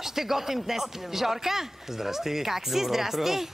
Ще готвим днес. Жорка? Здрасти. Как си? Добро Здрасти. утро.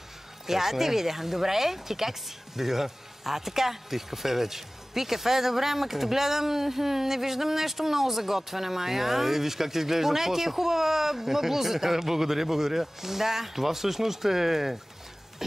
Я те видя. Добре, ти как си? Бива. А, така. Пих кафе вече. Пи кафе, добре, ама като гледам, не виждам нещо много за готвене, Майя. Не, виж как изглежда Поне ти е хубава блузата. благодаря, благодаря. Да. Това всъщност е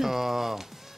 а,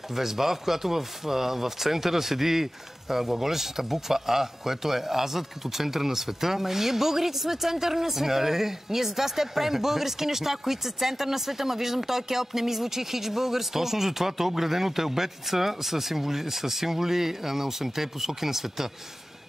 везба, в която в, в центъра седи глаголечната буква А, което е Азът като център на света. Ма ние българите сме център на света. Нали? Ние затова сте правим български неща, които са център на света, ма виждам той келп, не ми звучи хич българско. Точно за това то е от елбетица с символи, с символи на 8-те посоки на света.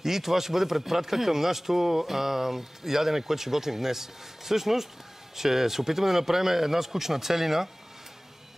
И това ще бъде предпратка към нашето а, ядене, което ще готвим днес. Всъщност, ще се опитаме да направим една скучна целина,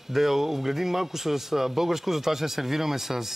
да я обградим малко с българско, затова ще сервираме с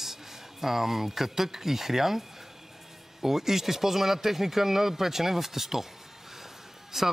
ам, катък и хрян. И ще използваме една техника на печене в тесто. Са... А,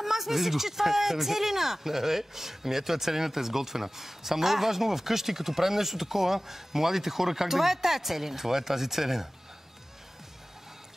ама аз мислих, го. че това е целина. Не, не. Ами ето е целината е сготвена. Само много А. важно вкъщи, като правим нещо такова, младите хора как Това да... е тая целина. Това е тази целина.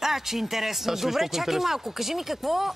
А, че интересно. Добре, колко чакай интересно. малко. Кажи ми какво...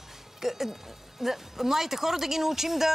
Да, младите хора да ги научим да...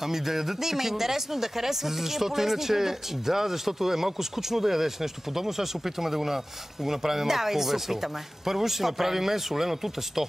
Ами да ядат Да им е такива- интересно, да харесват такива Защото полезни иначе, продукти. да, защото е малко скучно да ядеш нещо подобно. Сега се опитаме да го, на, да го направим малко Давай да се по-весело. опитаме. Първо ще си направим соленото тесто.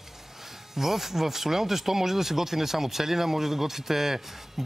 В, в соленото тесто може да се готви не само целина, може да готвите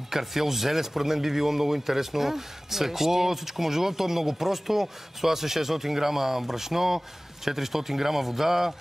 карфиол, зеле, според мен би било много интересно. Цвекло, всичко може. да- То е много просто. Слага се 600 грама брашно, 400 грама вода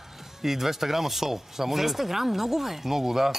и 200 грама сол. Сега може... 200 грам, много бе. Много, да.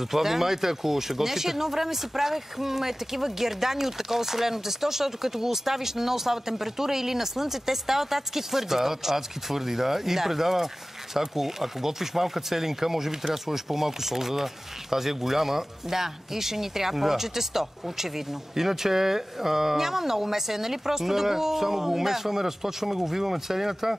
Затова Да. внимайте, ако ще Днес готвите... едно време си правехме такива гердани от такова солено тесто, защото като го оставиш на много слаба температура или на слънце, те стават адски твърди. Стават точно. адски твърди, да. И Да. предава... Ако, ако готвиш малка целинка, може би трябва да сложиш по-малко сол, за да тази е голяма. Да, и ще ни трябва Да. повече тесто, очевидно. Иначе... А... Няма много месене, нали? Просто Не, да не, го... само го да. умесваме, разточваме го, виваме целината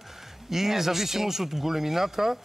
и в зависимост от големината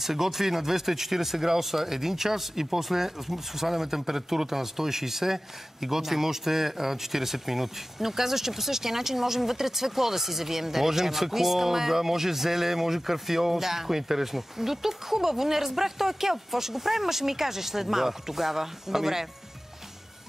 се готви на 240 градуса един час и после сваляме температурата на 160 и готвим още а, 40 минути. Но казваш, че по същия начин можем вътре цвекло да си завием, да Можем речем. Цвекло, искаме... да, може зеле, може карфиол, Да. всичко е интересно. До тук хубаво, не разбрах той келп. Какво ще го правим, ма ще ми кажеш след малко тогава. Ами- Добре.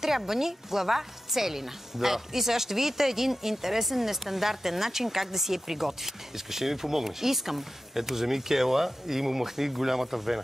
Трябва ни глава целина. Да. Ето, и сега ще видите един интересен, нестандартен начин как да си я приготвите. Искаш ли да ми помогнеш? Искам. Ето, вземи кела и му махни голямата вена.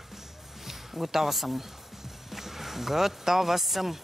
Готова съм. Готова съм.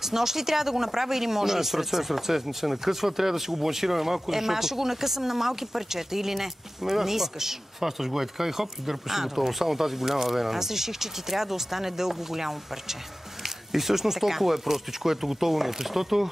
С нощ ли трябва да го направя или може Не, и с ръце, ръце? с ръце не се накъсва, трябва да си го бланшираме малко, аз защото... ще го накъсам на малки парчета или не? Ами да, не искаш. Хващаш го е така и хоп, и дърпаш и А, готово. Само тази голяма вена. Аз реших, че ти трябва да остане дълго голямо парче. И всъщност Така. толкова е простичко. Ето готово ни е тестото.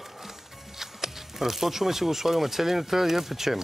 Разточваме си го, слагаме целината и я печем.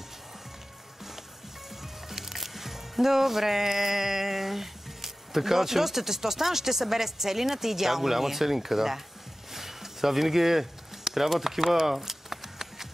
Добре. Така До, че... Доста тесто стана, ще събере с целината идеално. голяма ми е. целинка, да. Сега винаги е, трябва такива,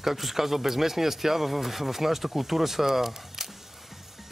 както се казва, безместни ястия. В, в, в нашата култура са,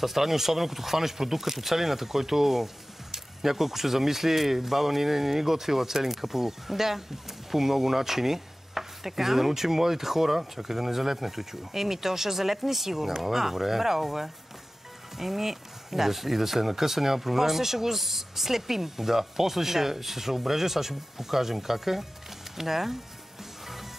са странни, особено като хванеш продукт като целината, който някой ако се замисли, баба ни не, ни готвила целинка по, Да. по много начини. Така. И за да научим младите хора, чакай да не залепне той чудо. Еми, то ще залепне сигурно. Няма, бе, а, добре. Браво, бе. Еми, И, да. да, и да се накъса, няма проблем. После ще го слепим. Да, после ще, Да. ще се обреже, сега ще покажем как е. Да.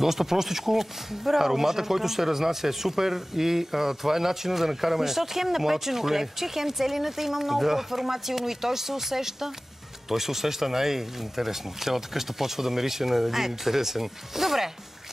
Доста простичко. Браво, Аромата, Жорка. който се разнася е супер и а, това е начина да накараме Защото хем напечено хлебче, хем целината има много Да. сигурно и той ще се усеща. Той се усеща най-интересно. Цялата къща почва да мирише на един Ето. интересен. Добре.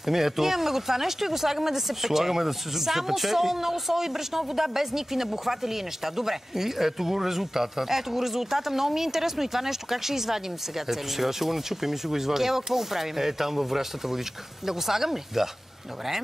Еми ето, Имаме го това нещо и го слагаме да се пече. Слагаме да се- да се Само пече сол, и- много сол и брашно вода, без никакви набухватели и неща. Добре. и ето го резултата. Ето го резултата. Много ми е интересно и това нещо как ще извадим сега Ето целината. сега ще го начупим и ще го извадим. Кела, какво го правим? Е, там във врящата водичка. Да го слагам ли? Да. Добре.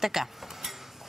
Така.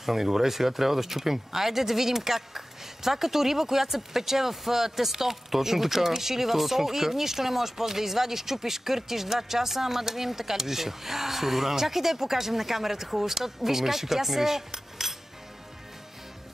Ами добре, сега трябва да щупим. Айде да видим как. Това като риба, която се пече в тесто. Точно и го така, чупиш или в сол така. и нищо не можеш после да извадиш. Чупиш, къртиш два часа, ама да видим така ли ще. Чакай да я покажем на камерата хубаво, защото виж как, как тя се...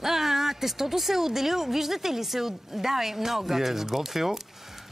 А, тестото се е отделило. Виждате ли се? от- Да, е много И е готино. сготвил.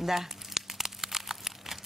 Да.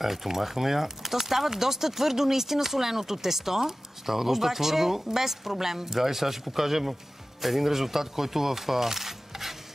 Ето, махаме я. То става доста твърдо наистина соленото тесто. Става доста обаче, твърдо. без проблем. Да, и сега ще покажем един резултат, който в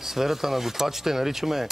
сферата на готвачите наричаме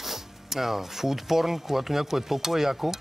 porn, когато някой е толкова яко.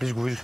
Виж го, виж.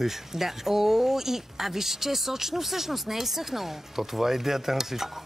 Виж. Да. О, и... А виж, че е сочно всъщност, не е изсъхнало. То това е идеята на всичко.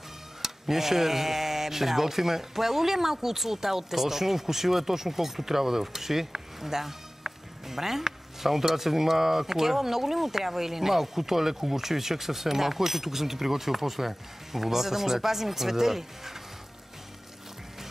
Ние ще, Е, ще браво. сготвиме. Поело ли е малко от солта от тестото? Точно, вкусила е точно колкото трябва да я вкуси. Да. Добре. Само трябва да се внимава, ако Такива е много ли му трябва или не? малко, той е леко горчивичък, съвсем Да. малко. Ето тук съм ти приготвил после вода За да му лед. запазим цвета Да. ли?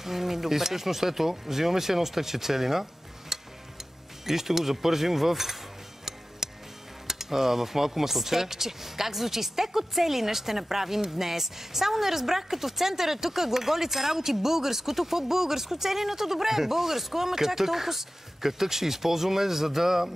Ми, И добре. всъщност ето, взимаме си едно стъкче целина и ще го запържим в, а, в малко маслоце. Стекче. Как звучи? Стек от целина ще направим днес. Само не разбрах, като в центъра тук глаголица работи българското. Какво българско? Целината добре е българско, ама чак толкова... катък ще използваме, за да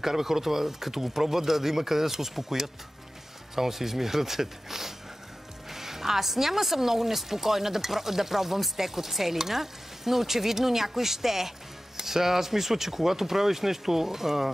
караме хората, като го пробват, да, да има къде да се успокоят. Само си измия ръцете. Аз няма съм много неспокойна да, да пробвам стек от целина, но очевидно някой ще е. Сега аз мисля, че когато правиш нещо а,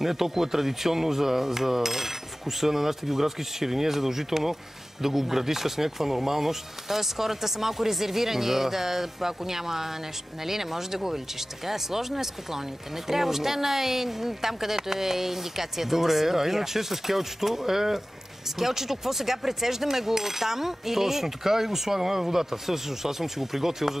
не толкова традиционно за, за вкуса на нашите географски ширини, е задължително да го обградиш с някаква нормалност. Тоест хората са малко резервирани, Да. да. ако няма нещо. Нали, не можеш да го увеличиш. Така е сложно е с котлоните. Не трябва Сложно. въобще на там, където е индикацията да Добре, се а иначе с келчето е С келчето, какво сега прецеждаме го там? Или... точно така и го слагаме във водата. Всъщност аз съм си го приготвил, за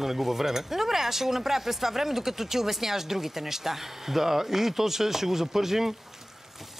да не губа време. Добре, аз ще го направя през това време, докато ти обясняваш другите неща. Да, и то ще, ще го запържим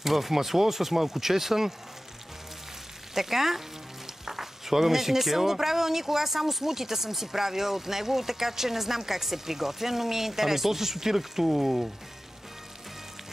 в масло с малко чесън. Така. Слагаме Не, си не съм го правила никога, само смутите съм си правила от него, така че не знам как се приготвя, но ми е Ами интересно. то се сотира като,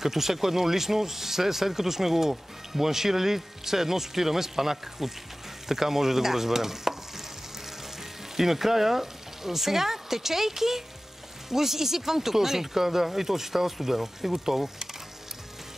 като всеко едно лично. След, след като сме го бланширали, все едно сотираме с панак. От, така може да, Да. го разберем. И накрая... Сега, течейки, го из- изсипвам тук, Точно нали? така, да. И то ще става студено. И готово.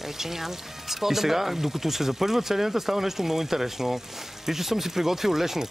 Тъй, че нямам с И сега, докато се запържва целината, става нещо много интересно. Вижте, съм си приготвил лешник.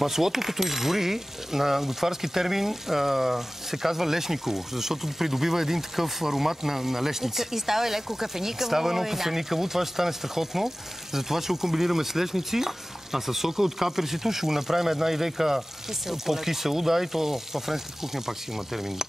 Маслото, като изгори, на готварски термин а, се казва лешниково, защото придобива един такъв аромат на, на И, лешници. ка- и става и леко кафеникаво. Става едно и да. кафеникаво, това ще стане страхотно. Затова ще го комбинираме с лешници, а с сока от каперсито ще го направим една идейка Кисело, по-кисело, да, и то в френската кухня пак си има термин.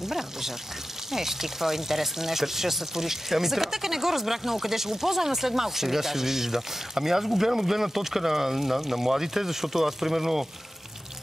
Добре, бе, Жарка. Еш ти, какво е интересно нещо ще се твориш. Ами, За кътъка не го разбрах много къде ще го ползвам, след малко ще ми Сега ще кажеш. видиш, да. Ами аз го гледам от гледна точка на, на, на младите, защото аз примерно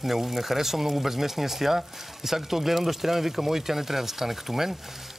не, не харесвам много безместния стия. И сега като гледам дъщеря ми, вика, мой тя не трябва да стане като мен.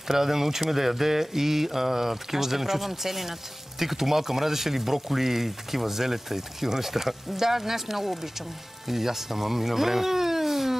Трябва да я научиме да яде и а, такива Аз ще зеленчуци. пробвам целината. Ти като малка мразеше ли броколи и такива зелета и такива неща? Да, днес много обичам. И аз съм, мина време.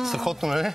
Страхотно, нали?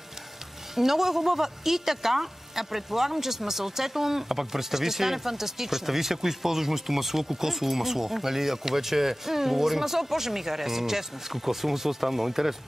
Много е хубава и така, а предполагам, че с масълцето А пък представи ще си, стане фантастично. представи си, ако използваш вместо масло кокосово масло. Нали, ако вече С говорим масло по-ще ми хареса, честно. с кокосово масло, става много интересно.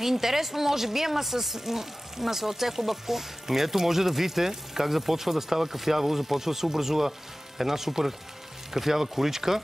Интересно, може би, ама с м, маслоце хубавко. Ами ето може да видите как започва да става кафяво, започва да се образува една супер кафява коричка.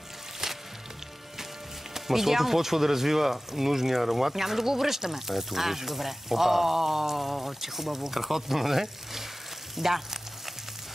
Маслото Идеално. почва да развива нужния аромат. Няма да го обръщаме. Ето, а, виж. добре. Опа. О, че хубаво. Страхотно, нали? Да.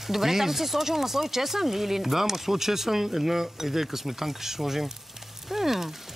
Добре, И- там си сложил масло и чесън ли? Или... Да, масло чесън, една идейка сметанка ще сложим.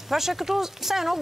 Това ще е като все едно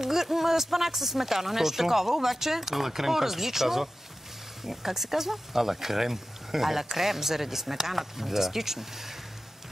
спанак с сметана, нещо Точно. такова, обаче по-различно. Как се казва? Ала крем. Ала крем, заради сметаната. Фантастично.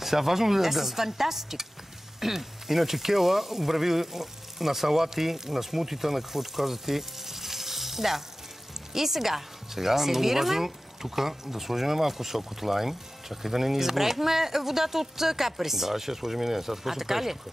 Сега важно да... Те да... са фантастик. Иначе кела върви на салати, на смутита, на каквото каза ти. Да. И сега. Сега много сервираме. важно тук да сложим малко сок от лайм. Чакай да не ни избори. Забравихме водата от а, каприси. Да, ще сложим и нея. Сега какво А, така ли? тук?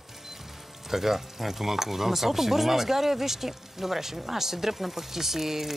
Така, ето малко вода. Маслото бързо изгаря, виж ти. Добре, ще... аз ще се дръпна, пък ти си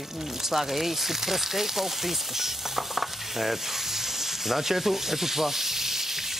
слагай и си пръскай колкото искаш. Ето. Значи ето, ето това.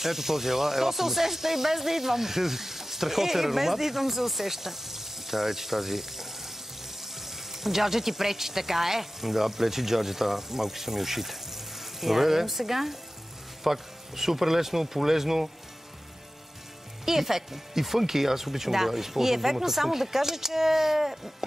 Ето този ела. То се усеща и без да идвам. Страхотен и, и без аромат. да идвам се усеща. Тя е, че тази... Джорджа ти пречи, така е. Да, плечи джаджета, малко са ми ушите. Добре, де. сега. Пак супер лесно, полезно И ефектно. и фънки. Аз обичам да, Да, използвам и ефектно само да кажа, че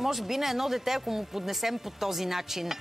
може би на едно дете, ако му поднесем по този начин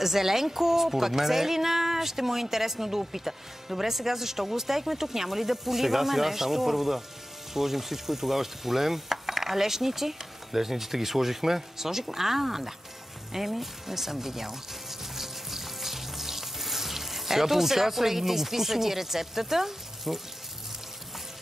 зеленко, Според пък мен целина, ще му е интересно да опита. Добре, сега защо го оставихме тук? Няма ли да Сега, поливаме сега, нещо? само първо да сложим всичко и тогава ще полеем. А лешници? Лесниците ги сложихме. Сложихме? А, да. Еми, не съм видяла. Сега Ето, сега колегите изписват и рецептата.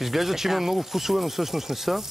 Изглежда, че има много вкусове, но всъщност не са.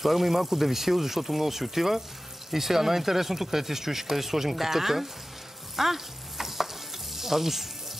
Слагаме и малко девисил, защото много си отива. И сега най-интересното, къде ти ще чуеш, къде ще сложим Да. катъка. А, Аз го,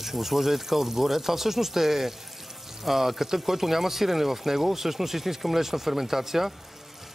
ще го сложа и така отгоре. Това всъщност е а, катък, който няма сирене в него. Всъщност истинска млечна ферментация.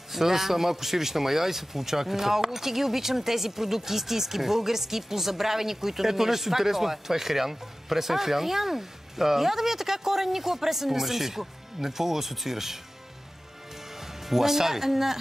С Да. малко сиришна мая и се получава катък. много ти ги обичам тези продукти, истински, български, позабравени, които Ето намираш. нещо Това интересно. какво е? Това е хрян. Пресен А, хрян. хрян. А, Я да ви е така корен, никога пресен не съм си го... На какво го асоциираш? Ласави. на- на-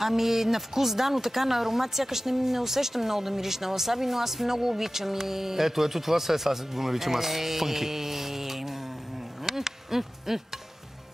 Ами на вкус да, но така на аромат сякаш не, не усещам много да мириш на ласаби, но аз много обичам и... Ето, ето това са, аз го наричам аз. Фънки.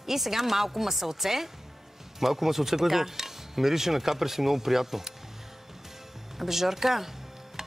И сега малко масълце. Малко масълце, което мирише на каперси много приятно. Абе, Жорка,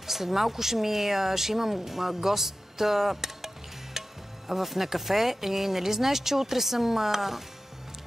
след малко ще, ми, ще имам гост в, на кафе и нали знаеш, че утре съм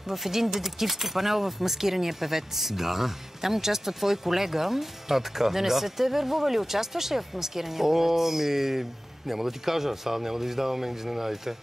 в един детективски панел в Маскирания певец. Да. Там участва твой колега. А, така. Да не са те вербували. Участваш ли в Маскирания О, певец? ми, няма да ти кажа, сега няма да издаваме изненадите.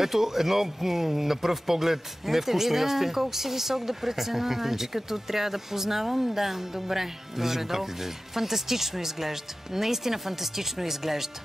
Ето едно на пръв поглед Е, невкусно да ястие. колко си висок да прецена, значи като трябва да познавам. Да, добре. Виж го как изглежда. Фантастично изглежда. Наистина фантастично изглежда.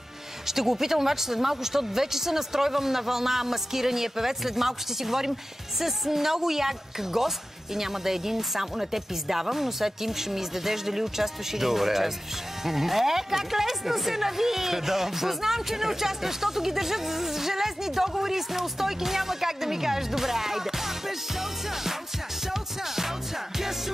Ще го опитам обаче след малко, защото вече се настройвам на вълна маскирания певец. След малко ще си говорим с много як гост. И няма да е един само на теб издавам, но след тим ще ми издадеш дали участваш или Добре, не участваш. Е, как лесно се нави! Познавам, че не участваш, защото ги държат с железни договори и с неустойки. Няма как да ми кажеш, добре, айде.